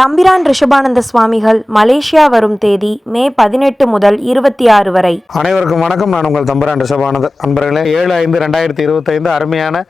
தம்பிரான் ரிஷபானந்த சுவாமிகள் மலேசியா வரும் தேதி மே பதினெட்டு முதல் இருபத்தி ஆறு வரை. அனைவருக்கும் வணக்கம். நான் உங்கள் தம்பிரான் ரிஷபானந்த. அன்பர்களே ஏழு ஐந்து ரெண்டாயிரத்தி இருபத்தைந்து அருமையான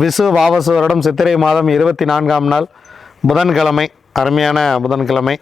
விசு வாவசு வருடம் சித்திரை மாதம் இருபத்தி நான்காம் நாள் புதன்கிழமை. அருமையான புதன்கிழமை.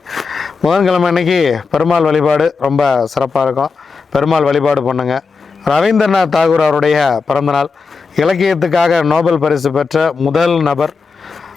புதன்கிழமை அன்னைக்கு பெருமாள் வழிபாடு ரொம்ப சிறப்பாக இருக்கும். பெருமாள் வழிபாடு பண்ணுங்க. ரவீந்திரநாத் தாகூர் அவருடைய பிறந்தநாள். இலக்கியத்துக்காக நோபல் பரிசு பெற்ற முதல் நபர்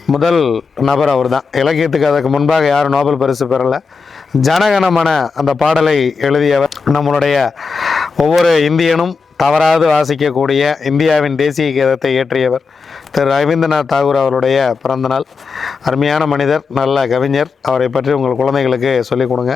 முதல் நபர் அவர் தான் இலக்கியத்துக்கு அதற்கு முன்பாக யாரும் நோபல் பரிசு பெறலை. ஜனகணமன அந்த பாடலை எழுதியவர் நம்மளுடைய ஒவ்வொரு இந்தியனும் தவறாது வாசிக்கக்கூடிய இந்தியாவின் தேசிய கீதத்தை இயற்றியவர் திரு ரவீந்திரநாத் தாகூர் அவருடைய பிறந்தநாள். அருமையான மனிதர் நல்ல கவிஞர். அவரை பற்றி உங்கள் குழந்தைகளுக்கு சொல்லிக் கொடுங்க.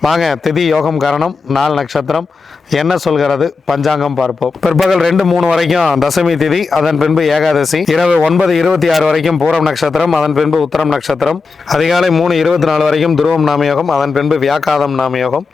வாங்க திதி யோகம் காரணம் நாள் நட்சத்திரம். என்ன சொல்கிறது? பஞ்சாங்கம் பார்ப்போம். பிற்பகல் ரெண்டு மூணு வரைக்கும் தசமி திதி அதன் பின்பு ஏகாதசி. இரவு ஒன்பது இருபத்தி ஆறு வரைக்கும் பூரம் நட்சத்திரம் அதன் பின்பு உத்தரம் நட்சத்திரம். அதிகாலை மூணு இருபத்தி நாலு வரைக்கும் துருவம் நாமயோகம் அதன் பின்பு வியாக்காதம் நாமயோகம்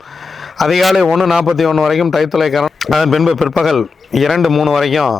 அதிகாலை ஒன்று நாற்பத்தி ஒன்று வரைக்கும் தைத்துளை கரணம் அதன் பின்பு பிற்பகல் இரண்டு மூணு வரைக்கும்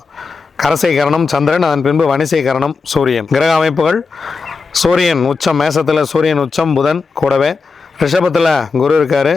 கரசை கரணம் சந்திரன் அதன் பின்பு வணிசை கரணம் சூரியன். கிரக அமைப்புகள் சூரியன் உச்சம் மேசத்தில் சூரியன் உச்சம் புதன் கூடவே. ரிஷபத்தில் குரு இருக்காரு.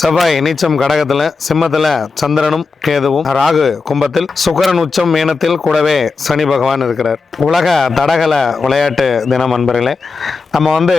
செவ்வாய் நீச்சம் கடகத்தில் சிம்மத்தில் சந்திரனும் கேதுவும். ராகு கும்பத்தில் சுக்கரன் உச்சம் மீனத்தில் கூடவே சனி பகவான் இருக்கிறார். உலக தடகள விளையாட்டு தினம் அன்பர்களே நம்ம வந்து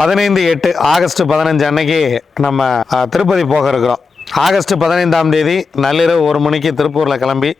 பதினைந்து எட்டு ஆகஸ்ட் பதினஞ்சு அன்னைக்கு நம்ம திருப்பதி போக இருக்கிறோம். ஆகஸ்ட் பதினைந்தாம் தேதி நள்ளிரவு ஒரு மணிக்கு திருப்பூரில் கிளம்பி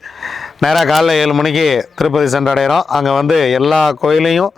நேராக காலைல ஏழு மணிக்கு திருப்பதி சென்றடைகிறோம். அங்கே வந்து எல்லா கோயிலையும்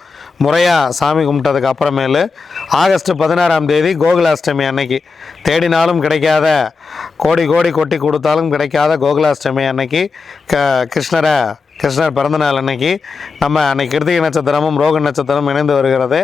முறையாக சாமி கும்பிட்டதுக்கு அப்புறமேலு ஆகஸ்ட் பதினாறாம் தேதி கோகுலாஷ்டமி அன்னைக்கு. தேடினாலும் கிடைக்காத கோடி கோடி கொட்டி கொடுத்தாலும் கிடைக்காத கோகுலாஷ்டமி அன்னைக்கு க கிருஷ்ணரை கிருஷ்ணர் பிறந்தநாள் அன்னைக்கு நம்ம அன்னைக்கு கிருத்திகை நட்சத்திரமும் ரோக நட்சத்திரமும் இணைந்து வருகிறது.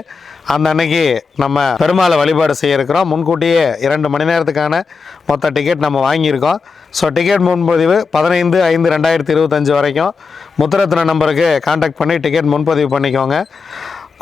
அந்த அன்னைக்கு நம்ம பெருமாளை வழிபாடு செய்ய இருக்கிறோம் முன்கூட்டியே இரண்டு மணி நேரத்துக்கான மொத்த டிக்கெட் நம்ம வாங்கியிருக்கோம். ஸோ டிக்கெட் முன்பதிவு பதினைந்து ஐந்து ரெண்டாயிரத்தி இருபத்தஞ்சு வரைக்கும். முத்துரத்ன நம்பருக்கு காண்டாக்ட் பண்ணி டிக்கெட் முன்பதிவு பண்ணிக்கோங்க.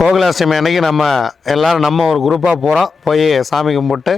கோகுலாஷ்டமி அன்னைக்கு நம்ம எல்லோரும் நம்ம ஒரு குரூப்பாக போகிறோம் போய் சாமி கும்பிட்டு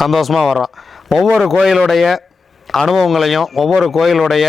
சந்தோஷமாக வரோம் ஒவ்வொரு கோயிலுடைய அனுபவங்களையும் ஒவ்வொரு கோயிலுடைய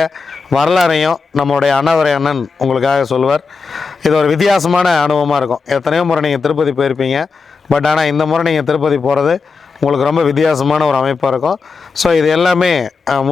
வரலாறையும் நம்மளுடைய அண்ணாதுரை அண்ணன் உங்களுக்காக சொல்லுவார். இது ஒரு வித்தியாசமான அனுபவமாக இருக்கும். எத்தனையோ முறை நீங்கள் திருப்பதி போயிருப்பீங்க. பட் ஆனால் இந்த முறை நீங்கள் திருப்பதி போகிறது உங்களுக்கு ரொம்ப வித்தியாசமான ஒரு அமைப்பாக இருக்கும். ஸோ இது எல்லாமே அஹ்,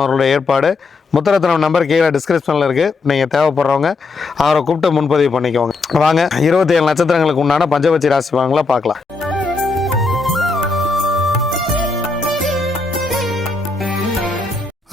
அவருடைய ஏற்பாடு. முத்துரத்னம் நம்பர் கீழே டிஸ்கிரிப்ஷனில் இருக்குது நீங்கள் தேவைப்படுறவங்க அவரை கூப்பிட்டு முன்பதிவு பண்ணிக்கோங்க. வாங்க இருபத்தி ஏழு நட்சத்திரங்களுக்கு உண்டான பஞ்சபட்சி ராசி வாங்கலாம் பார்க்கலாம்.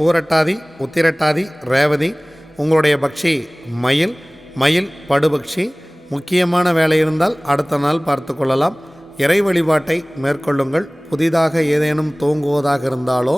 பூரட்டாதி உத்திரட்டாதி ரேவதி உங்களுடைய பக்ஷி மயில் மயில் படுபக்ஷி. முக்கியமான வேலை இருந்தால் அடுத்த நாள் பார்த்து கொள்ளலாம். இறை வழிபாட்டை மேற்கொள்ளுங்கள். புதிதாக ஏதேனும் தூங்குவதாக இருந்தாலோ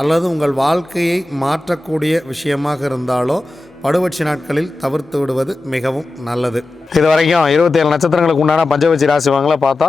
அல்லது உங்கள் வாழ்க்கையை மாற்றக்கூடிய விஷயமாக இருந்தாலோ படுவட்சி நாட்களில் தவிர்த்து விடுவது மிகவும் நல்லது. இது வரைக்கும் இருபத்தி ஏழு நட்சத்திரங்களுக்கு உண்டான பஞ்சபட்சி ராசி வாங்கல பார்த்தா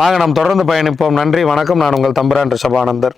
வாங்க நாம் தொடர்ந்து பயணிப்போம். நன்றி வணக்கம். நான் உங்கள் தம்புரான் ரிஷபானந்தர்.